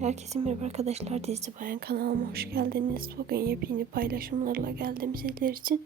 Herkese merhaba arkadaşlar Dizi Bayan kanalıma hoş geldiniz. Bugün yepyeni paylaşımlarla geldim sizler için.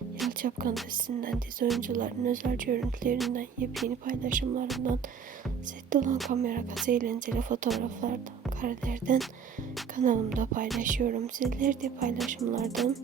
Yal Çapkan dizisinden dizi oyuncularının özel görüntülerinden, yepyeni paylaşımlarından, sette olan kamera arkası eğlenceli fotoğraflardan, karelerden kanalımda paylaşıyorum. Sizler de paylaşımlardan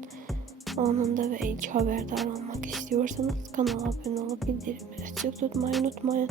anında ve ilk haberdar olmak istiyorsanız kanala abone olup bildirimleri açık tutmayı unutmayın.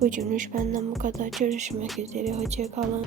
Bugünlük benden bu kadar. Görüşmek üzere. Hoşçakalın.